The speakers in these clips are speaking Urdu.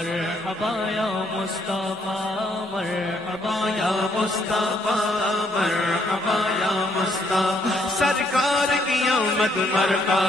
مرحبا یا مصطفیٰ، مرحبا یا مصطفیٰ، مرحبا یا مصطفیٰ، سرکار کی آمد مرحبا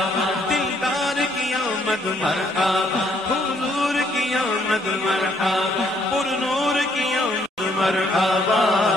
دلدار کی آمد مرحبا حضور کی آمد مرحبا پر نور کی آمد مرحبا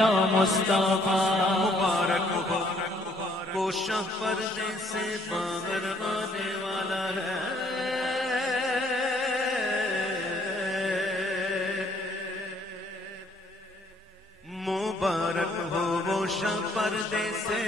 یا مصطفیٰ مبارک ہو وہ شاہ پردے سے باہر آنے والا ہے۔ مبارک ہو وہ شاہ پردے سے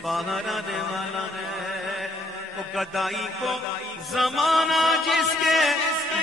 باہر آنے والا ہے۔ وہ گدائی کو زمانہ جس کے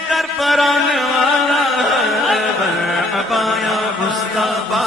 در پر آنے والا ہے۔ مرحبا یا مصطفیٰ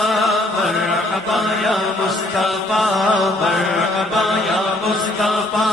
مرحبا یا مصطفیٰ مرحبا یا مصطفیٰ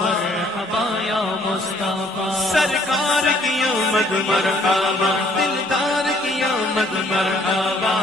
مرحبا یا مصطفیٰ۔ سرکار کی آمد، مرحبا، دلدار کی آمد، مرحبا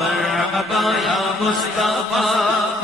مرحبا یا مصطفیٰ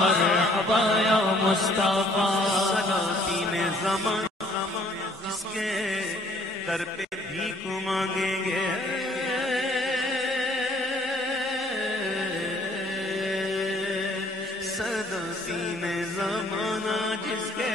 مرحبا یا مصطفیٰ۔ سلاطین زمان در پہ بھیک مانگیں گے۔ سلاطین زمانہ جس کے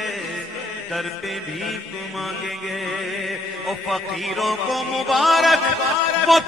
در پہ بھیک مانگیں گے۔ او فقیروں کو مبارک وہ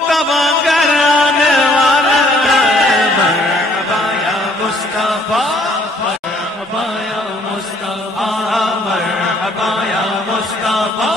کر آنے والا ہے مرحبا یا مصطفیٰ، مرحبا یا مصطفیٰ، مرحبا یا مصطفیٰ۔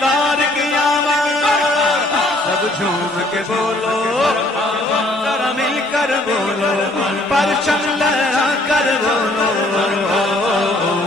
دلدار کی آمد سب جھوم کے بولو ذرا مل کر بولو، پرچم لہرا کر بولو۔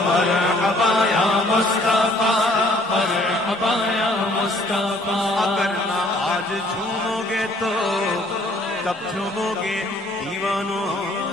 مرحبا یا مصطفیٰ، مرحبا یا مصطفیٰ۔ اگر نہ آج جھومو گے تو، کب جھومو گے؟ دیوانوں۔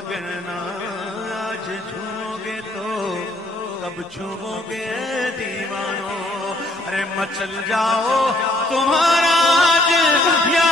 اگر آج جھومو گے تو، کب جھومو گے دیوانوں ارے مچل جاؤ، تمہارا آج یا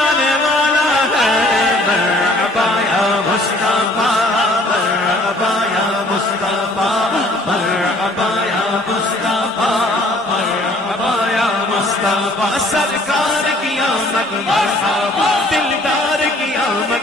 آنے والا ہے۔ مرحبا مصطفیٰ مرحبا مصطفیٰ مرحبا مصطفیٰ مرحبا مصطفیٰ۔ سرکار کی آمد، مرحبا۔ دلدار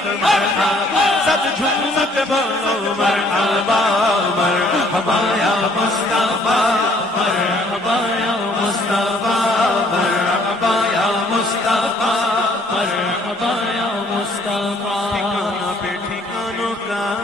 مرحبا سب جھومک بولو مرحبا مرحبا یا مصطفیٰ، مرحبا یا مصطفیٰ، مرحبا یا مصطفیٰ، مرحبا یا مصطفیٰ. ٹھکانہ پہ ٹھکانوں کا،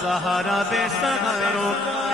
سہارا بے سہاروں کا۔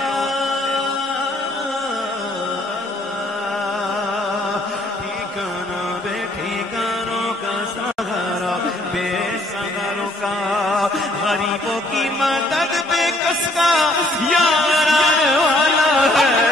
سہاروں کا، غریبوں کی مدد بے کس کا یار والا ہے۔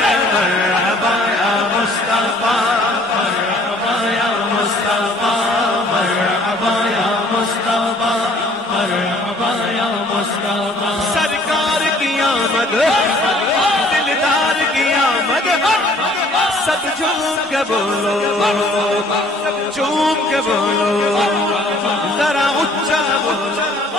یا مصطفیٰ، مرحبا مصطفیٰ مرحبا مصطفیٰ مرحبا مصطفیٰ۔ سرکار کی آمد، دلدار کی آمد۔ سب جھوم کے بولو چوم کے بولو۔ ذرا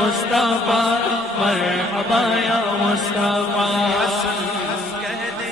مصطفیٰ، مرحبا یا مصطفیٰ. حسن کہہ دے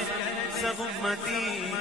سب امتی.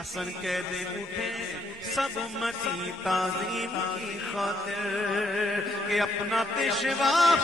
حسن کہہ دے اٹھے سب امتی. تعظیم کی خاطر کہ اپنا پیشوا،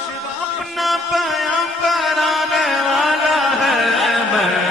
اپنا پیام آنے والا ہے۔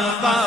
مصطفیٰ